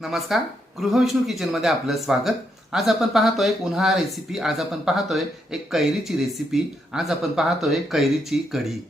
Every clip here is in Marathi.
नमस्कार. गृहविष्णू किचनमध्ये आपलं स्वागत. आज आपण पाहतोय एक उन्हाळा रेसिपी आज आपण पाहतोय एक कैरीची रेसिपी आज आपण पाहतोय कैरीची कढी.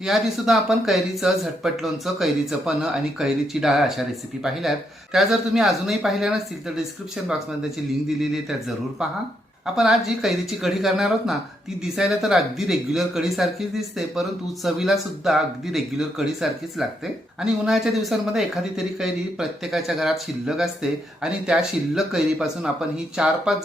याआधी सुद्धा आपण कैरीचं झटपट लोणचं कैरीचं पण आणि कैरीची डाळ अशा रेसिपी पाहिल्यात. त्या जर तुम्ही अजूनही पाहिल्या नसतील तर डिस्क्रिप्शन बॉक्समध्ये त्याची लिंक दिलेली आहे त्या जरूर पहा. आपण आज जी कैरीची कढी करणार आहोत ना ती दिसायला तर अगदी रेग्युलर कढीसारखीच दिसते परंतु चवीला सुद्धा अगदी रेग्युलर कढी सारखीच लागते. आणि उन्हाळ्याच्या दिवसांमध्ये एखादी तरी कैरी प्रत्येकाच्या घरात शिल्लक असते आणि त्या शिल्लक कैरीपासून आपण ही चार पाच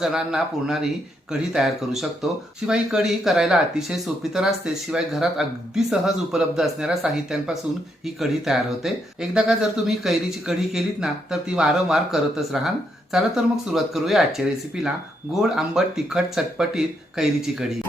जणांना पुरणारी कढी तयार करू शकतो. शिवाय ही कढी करायला अतिशय सोपी तर असते शिवाय घरात अगदी सहज उपलब्ध असणाऱ्या साहित्यांपासून ही कढी तयार होते. एकदा का जर तुम्ही कैरीची कढी केलीत ना तर ती वारंवार करतच राहाल. चला तर मग सुरुवात करूया आजच्या रेसिपीला गोड आंबट तिखट चटपटीत कैरीची कढी.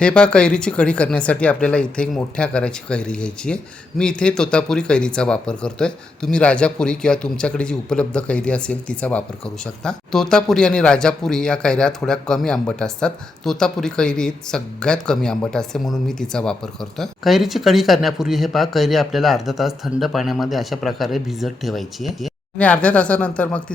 हे पहा कैरीची कढी करण्यासाठी आपल्याला इथे एक मोठ्या आकाराची कैरी घ्यायची आहे. मी इथे तोतापुरी कैरीचा वापर करतोय. तुम्ही राजापुरी किंवा तुमच्याकडे जी उपलब्ध कैरी असेल तिचा वापर करू शकता. तोतापुरी आणि राजापुरी या कैऱ्या थोड्या कमी आंबट असतात. तोतापुरी कैरीत सगळ्यात कमी आंबट असते म्हणून मी तिचा वापर करतोय. कैरीची कढी करण्यापूर्वी हे पहा कैरी आपल्याला अर्धा तास थंड पाण्यामध्ये अशा प्रकारे भिजत ठेवायची आहे. आणि अर्ध्या तासानंतर मग ती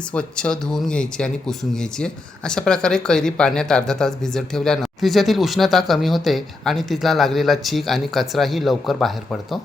स्वच्छ धुवून घ्यायची आणि पुसून घ्यायची. आहे अशा प्रकारे कैरी पाण्यात अर्धा तास भिजत ठेवल्यानं तिच्यातील उष्णता कमी होते आणि तिला लागलेला चीक आणि कचराही लवकर बाहेर पडतो.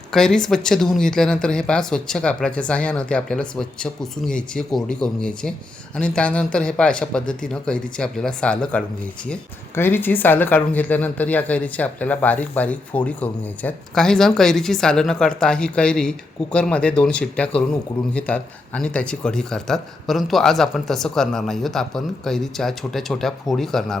कैरी स्वच्छ धुवून घेतल्यानंतर हे पहा स्वच्छ कापडाच्या सहाय्यानं ते आपल्याला स्वच्छ पुसून घ्यायची आहे कोरडी करून घ्यायची. आहे आणि त्यानंतर हे पहा अशा पद्धतीनं कैरीची आपल्याला सालं काढून घ्यायची. आहे कैरीची सालं काढून घेतल्यानंतर या कैरीची आपल्याला बारीक बारीक फोडी करून घ्यायच्या आहेत काही जण कैरीची सालं न काढता ही कैरी कुकरमध्ये दोन शिट्ट्या करून उकडून घेतात आणि त्याची कढी करतात. परंतु आज आपण तसं करणार नाही आहोत. आपण कैरीच्या छोट्या छोट्या फोडी करणार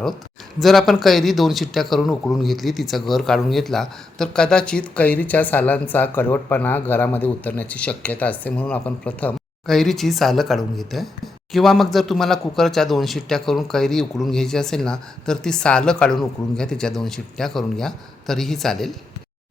आहोत. जर आपण कैरी दोन शिट्ट्या करून उकडून घेतली तिचा गर काढून घेतला तर कदाचित कैरीच्या सालांचा कडवटपणा घरामध्ये उतरण्याची शक्यता असते म्हणून आपण प्रथम कैरीची सालं काढून घेतोय. किंवा मग जर तुम्हाला कुकरच्या दोन शिट्ट्या करून कैरी उकळून घ्यायची असेल ना तर ती सालं काढून उकळून घ्या तिच्या दोन शिट्ट्या करून घ्या तरीही चालेल.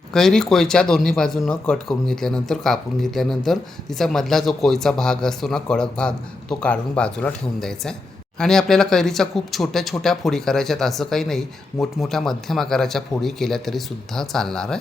कैरी कोयच्या दोन्ही बाजूनं कट करून घेतल्यानंतर कापून घेतल्यानंतर तिचा मधला जो कोयचा भाग असतो ना कडक भाग तो काढून बाजूला ठेवून द्यायचा आहे. आणि आपल्याला कैरीच्या खूप छोट्या छोट्या फोडी करायच्यात असं काही नाही. मोठमोठ्या मध्यम आकाराच्या फोडी केल्या तरीसुद्धा चालणार आहे.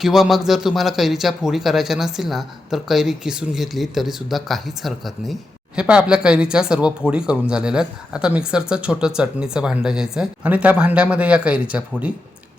किंवा मग जर तुम्हाला कैरीच्या फोडी करायच्या नसतील ना तर कैरी किसून घेतली तरीसुद्धा काहीच हरकत नाही. हे पहा आपल्या कैरीच्या सर्व फोडी करून झालेल्या आहेत. आता मिक्सरचं छोटं चटणीचं भांडं घ्यायचं आहे आणि त्या भांड्यामध्ये या कैरीच्या फोडी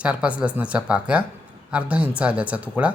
चार पाच लसणाच्या पाकळ्या अर्धा इंच आल्याचा तुकडा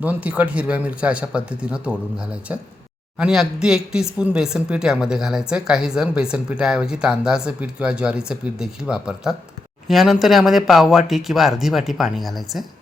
दोन तिखट हिरव्या मिरच्या अशा पद्धतीनं तोडून घालायच्या आणि अगदी एक टीस्पून बेसन पीठ यामध्ये घालायचं आहे काही जण बेसन पिठाऐवजी तांदळाचं पीठ किंवा ज्वारीचं पीठ देखील वापरतात. यानंतर यामध्ये पाववाटी किंवा अर्धी वाटी पाणी घालायचं आहे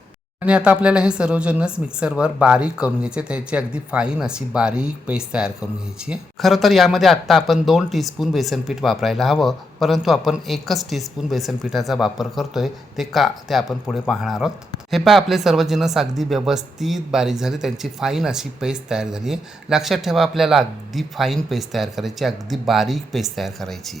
आणि आता आपल्याला हे सर्व मिक्सरवर बारीक करून घ्यायचे. त्याची अगदी फाईन अशी बारीक पेस्ट तयार करून घ्यायची आहे. खरं तर यामध्ये आत्ता आपण दोन टीस्पून बेसन पीठ वापरायला हवं. परंतु आपण एकच टीस्पून बेसन पिठाचा वापर करतोय. ते का ते आपण पुढे पाहणार आहोत. हे पहा आपले सर्व जिन्नस अगदी व्यवस्थित बारीक झाले. त्यांची फाईन अशी पेस्ट तयार झाली आहे. लक्षात ठेवा आपल्याला अगदी फाईन पेस्ट तयार करायची अगदी बारीक पेस्ट तयार करायची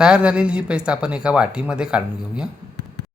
तयार झालेली ही पेस्ट आपण एका वाटीमध्ये काढून घेऊया.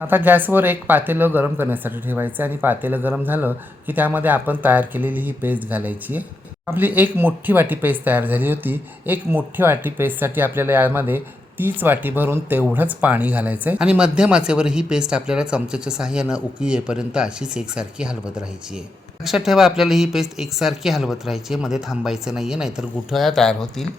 आता गॅसवर एक पातेलं गरम करण्यासाठी ठेवायचं आणि पातेलं गरम झालं की त्यामध्ये आपण तयार केलेली ही पेस्ट घालायची आहे. आपली एक मोठी वाटी पेस्ट तयार झाली होती. एक मोठी वाटी पेस्टसाठी आपल्याला यामध्ये तीच वाटी भरून तेवढंच पाणी घालायचं आहे. आणि मध्यम आचेवर ही पेस्ट आपल्याला चमच्याच्या साह्यानं उकळी येईपर्यंत अशीच एकसारखी हलवत राहायची आहे. लक्षात ठेवा आपल्याला ही पेस्ट एकसारखी हलवत राहायची आहे. मध्ये थांबायचं नाही आहे नाहीतर गुठळ्या तयार होतील.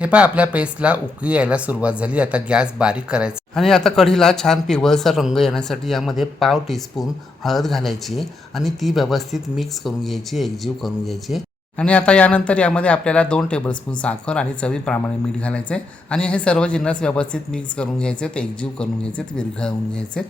हे पहा आपल्या पेस्टला उकळी यायला सुरुवात झाली. आता गॅस बारीक करायचा. आणि आता कढीला छान पिवळसर रंग येण्यासाठी यामध्ये पाव टीस्पून हळद घालायची आहे आणि ती व्यवस्थित मिक्स करून घ्यायची एकजीव करून घ्यायची. आहे आणि आता यानंतर यामध्ये आपल्याला दोन टेबलस्पून साखर आणि चवीप्रमाणे मीठ घालायचे. आणि हे सर्व जिन्नस व्यवस्थित मिक्स करून घ्यायचे एकजीव करून घ्यायचे विरघळवून घ्यायचे.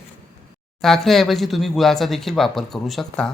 साखरेऐवजी तुम्ही गुळाचा देखील वापर करू शकता.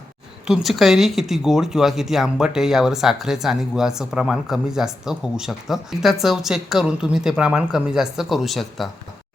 तुमची कैरी किती गोड किंवा किती आंबट आहे यावर साखरेचं आणि गुळाचं प्रमाण कमी जास्त होऊ शकतं. एकदा चव चेक करून तुम्ही ते प्रमाण कमी जास्त करू शकता.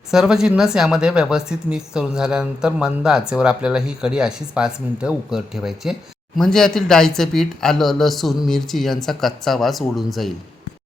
सर्व जिन्नस यामध्ये व्यवस्थित मिक्स करून झाल्यानंतर मंद आचेवर आपल्याला ही कढी अशीच पाच मिनिटं उकळत ठेवायची म्हणजे यातील डाळीचं पीठ आलं लसूण मिरची यांचा कच्चा वास उडून जाईल.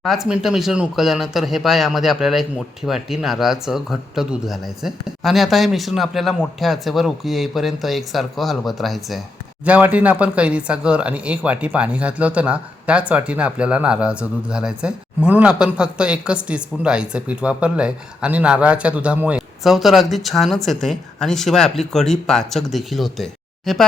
पाच मिनिटं मिश्रण उकळल्यानंतर हे पहा यामध्ये आपल्याला एक मोठी वाटी नारळाचं घट्ट दूध घालायचं आणि आता हे मिश्रण आपल्याला मोठ्या आचेवर उकळी येईपर्यंत एकसारखं हलवत राहायचं आहे ज्या वाटीनं आपण कैरीचा गर आणि एक वाटी पाणी घातलं होतं ना त्याच वाटीनं आपल्याला नारळाचं दूध घालायचं आहे म्हणून आपण फक्त एकच टीस्पून राईचं पीठ वापरलंय आणि नारळाच्या दुधामुळे चव तर अगदी छानच येते आणि शिवाय आपली कढी पाचक देखील होते. हे पहा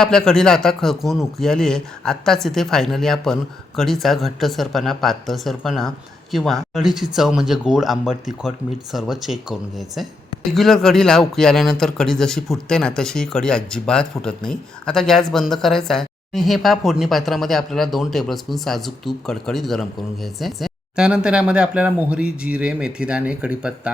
आपल्या कढीला आता खळकून उकळी आली आहे. आत्ताच इथे फायनली आपण कढीचा घट्टसरपणा पातळसरपणा किंवा कढीची चव म्हणजे गोड आंबट तिखट मीठ सर्व चेक करून घ्यायचं आहे रेग्युलर कढीला उकळी आल्यानंतर कढी जशी फुटते ना तशी ही कढी अजिबात फुटत नाही. आता गॅस बंद करायचा आहे. आणि हे पहा फोडणी पात्रामध्ये आपल्याला दोन टेबलस्पून साजूक तूप कडकडीत गरम करून घ्यायचं आहे त्यानंतर यामध्ये आपल्याला मोहरी जिरे मेथीदाणे कढीपत्ता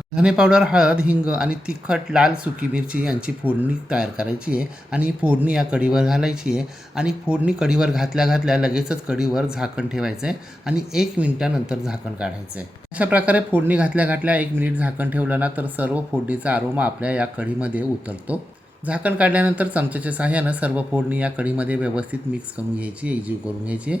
धने पावडर हळद हिंग आणि तिखट लाल सुकी मिरची यांची फोडणी तयार करायची आहे. आणि ही फोडणी या कढीवर घालायची आहे. आणि फोडणी कढीवर घातल्या घातल्या लगेचच कढीवर झाकण ठेवायचं आहे. आणि एक मिनिटानंतर झाकण काढायचं आहे. अशा प्रकारे फोडणी घातल्या घातल्या एक मिनिट झाकण ठेवलं ना तर सर्व फोडणीचा आरोमा आपल्या या कढीमध्ये उतरतो. झाकण काढल्यानंतर चमच्याच्या सहाय्यानं सर्व फोडणी या कढीमध्ये व्यवस्थित मिक्स करून घ्यायची एकजीव करून घ्यायची आहे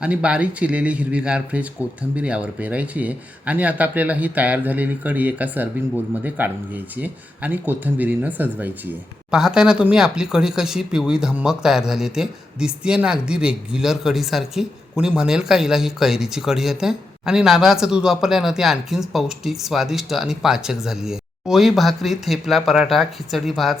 आणि बारीक चिरलेली हिरवीगार फ्रेश कोथिंबीर यावर पेरायची आहे आणि आता आपल्याला ही तयार झालेली कढी एका सर्विंग बोलमध्ये काढून घ्यायची आहे आणि कोथिंबीरीनं सजवायची. आहे पाहताय ना तुम्ही आपली कढी कशी पिवळी धम्मक तयार झाली ते? दिसतीये ना अगदी रेग्युलर कढीसारखी? कुणी म्हणेल का हिला ही कैरीची कढी येते? आणि नारळाचं दूध वापरल्यानं ती आणखीन पौष्टिक स्वादिष्ट आणि पाचक झाली आहे पोळी भाकरी थेपला पराठा खिचडी भात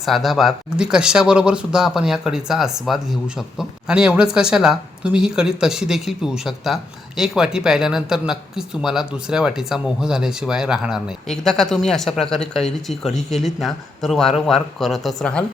साधा भात. अगदी कशाबरोबर सुद्धा आपण या कढीचा आस्वाद घेऊ शकतो. आणि एवढंच कशाला तुम्ही ही कढी तशी देखील पिऊ शकता. एक वाटी प्यायल्यानंतर नक्कीच तुम्हाला दुसऱ्या वाटीचा मोह झाल्याशिवाय राहणार नाही. एकदा का तुम्ही अशा प्रकारे कैरीची कढी केलीत ना तर वारंवार करतच राहाल.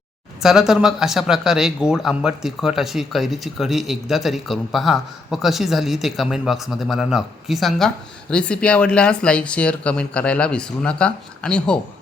चला तर मग अशा प्रकारे गोड आंबट तिखट अशी कैरीची कढी एकदा तरी करून पहा. व कशी झाली ते कमेंट बॉक्समध्ये मला नक्की सांगा. रेसिपी आवडल्यास लाईक शेअर कमेंट करायला विसरू नका. आणि हो